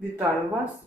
Вітаю вас!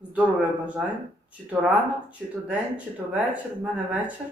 Здоров'я бажаю! Чи то ранок, чи то день, чи то вечір. В мене вечір,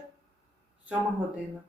сьома година.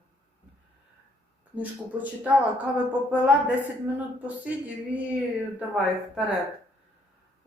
Книжку почитала, кави попила, 10 минут посидів і давай вперед.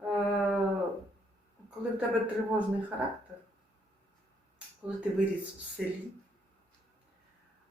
Е, коли в тебе тривожний характер, коли ти виріс в селі,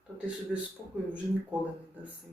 то ти собі спокою вже ніколи не даси.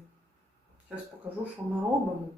Зараз покажу, що ми робимо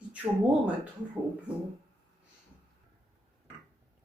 і чому ми то робимо.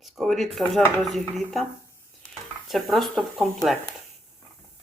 Сковорідка вже розігріта. Це просто в комплект.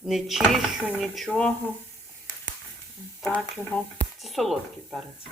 Не чищу нічого. Так його. Це солодкий перець.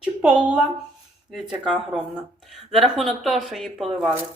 Чіполла. Дивіться, яка огромна. За рахунок того, що її поливали.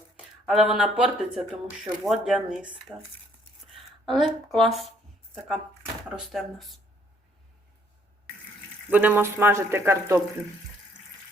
Але вона портиться, тому що водяниста. Але клас. Така росте в нас. Будемо смажити картоплю.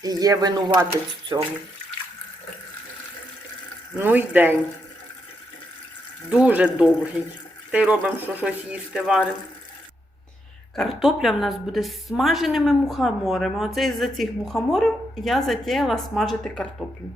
І є винуватець в цьому. Ну і день. Дуже довгий. Та й робимо, що щось їсти варимо. Картопля в нас буде з смаженими мухоморами. Оце із-за цих мухоморів я затіяла смажити картоплю.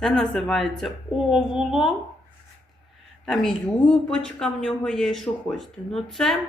Це називається овуло. Там і юбочка в нього є, і що хочете. Ну це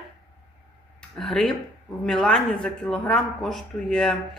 гриб в Мілані за кілограм коштує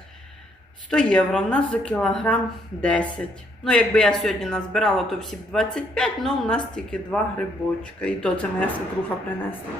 100 євро. У нас за кілограм 10. Ну, якби я сьогодні назбирала, то всі б 25, ну у нас тільки два грибочка. І то це моя свекруха принесла.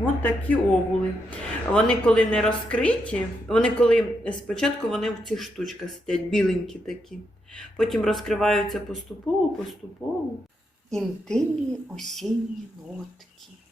От такі овули. Вони коли не розкриті, вони коли спочатку вони в цих штучках сидять, біленькі такі. Потім розкриваються поступово, поступово. Інтимні осінні нотки.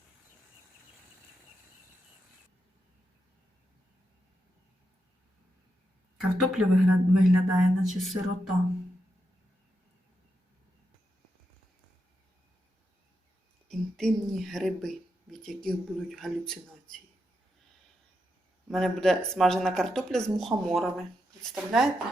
Картопля виглядає, наче сирота. Інтимні гриби, від яких будуть галюцинації. У мене буде смажена картопля з мухоморами. Представляєте?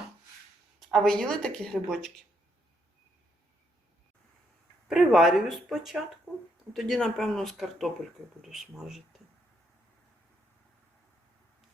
А ви їли такі грибочки? Приварюю спочатку, а тоді, напевно, з картопелькою буду смажити.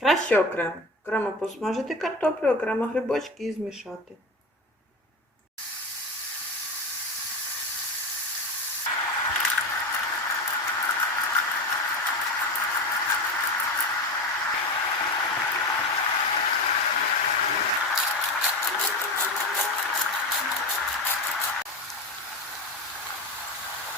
Краще окремо. Окремо посмажити картоплю, окремо грибочки і змішати.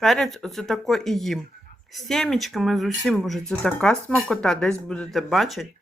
Перець оце тако і їм. З сімечками з усім, боже, це така смакота, десь будете бачити.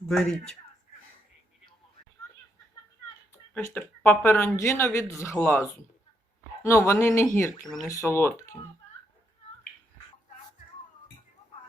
Беріть. Бачите, паперондіно від зглазу. Ну, вони не гіркі, вони солодкі.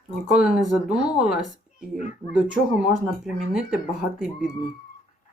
Ніколи не задумувалась, і до чого можна примінити багатий бідний.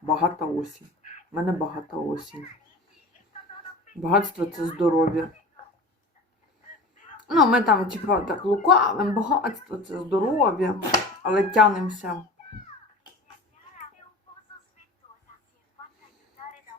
Багата осінь. У мене багата осінь. Багатство це здоров'я. Ну, ми там, типу, так лукавим, багатство це здоров'я, але тянемося.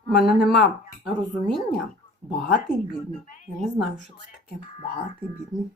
У мене нема розуміння багатий бідний. Я не знаю, що це таке. Багатий бідний.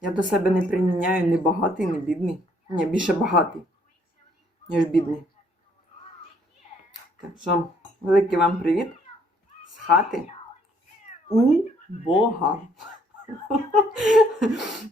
Я до себе не приміняю ні багатий, ні бідний. Ні, більше багатий, ніж бідний. Так що, великий вам привіт з хати у Бога.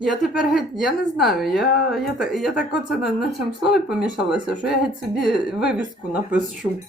Я тепер геть, я не знаю, я, я, та- я так оце на, на цьому слові помішалася, що я геть собі вивіску напишу.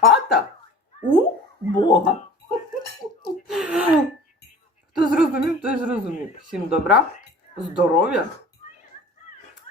Хата у Бога. Хто зрозумів, той зрозумів. Всім добра, здоров'я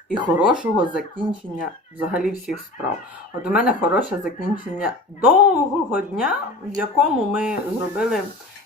і хорошого закінчення взагалі всіх справ. От у мене хороше закінчення довгого дня, в якому ми зробили,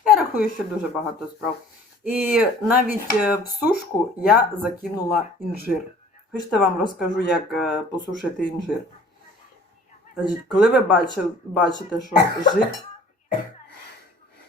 я рахую, що дуже багато справ. І навіть е, в сушку я закинула інжир. Хочете вам розкажу, як е, посушити інжир. Коли ви бачите, що жит,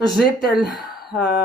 житель е,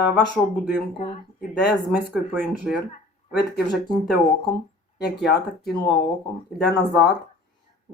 вашого будинку іде з мискою по інжир, ви таки вже кіньте оком, як я так кинула оком, іде назад.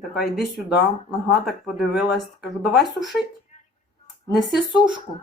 Така, йди сюди. Ага, так подивилась, кажу, давай сушить. Неси сушку.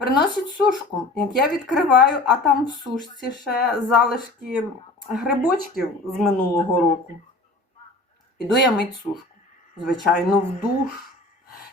Приносить сушку. Як я відкриваю, а там в сушці ще залишки грибочків з минулого року. Іду я мить сушку. Звичайно, в душ.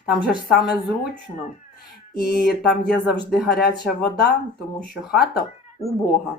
Там же ж саме зручно. І там є завжди гаряча вода, тому що хата убога.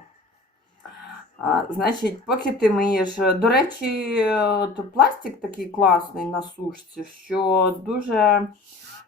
А, значить, поки ти миєш, до речі, от пластик такий класний на сушці, що дуже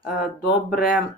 е, добре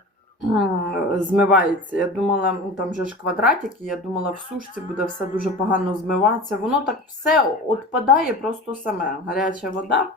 змивається. Я думала, ну, там же ж квадратики, я думала, в сушці буде все дуже погано змиватися. Воно так все відпадає просто саме. Гаряча вода.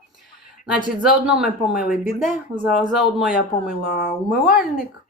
Значить, заодно ми помили біде, за- заодно я помила умивальник.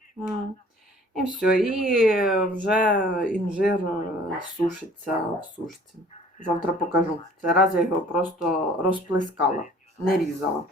І все, і вже інжир е, сушиться в сушці. Завтра покажу. Цей раз я його просто розплескала, не різала.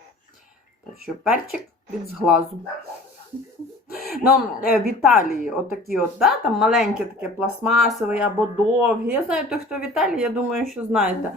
Так що перчик від зглазу. Ну, е, в Італії отакі от, да, там маленьке таке пластмасове або довгі. Я знаю, той, хто в Італії, я думаю, що знаєте,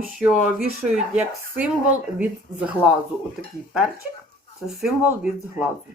що вішають як символ від зглазу. Отакий перчик це символ від зглазу.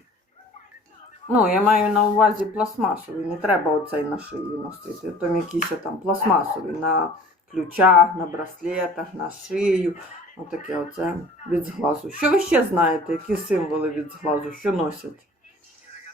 Ну, я маю на увазі пластмасовий, не треба оцей на шиї носити. Там якийсь там пластмасовий на ключах, на браслетах, на шию. Отаке оце від зглазу. Що ви ще знаєте, які символи від зглазу, що носять?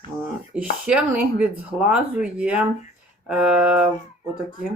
Е, І ще в них від зглазу є е, отакі,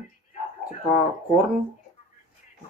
типа корм.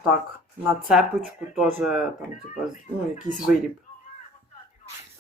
Так, на цепочку теж там, типа, ну, якийсь виріб.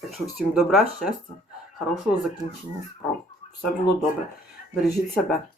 Так що всім добра, щастя, хорошого закінчення справ. Все було добре. Бережіть себе.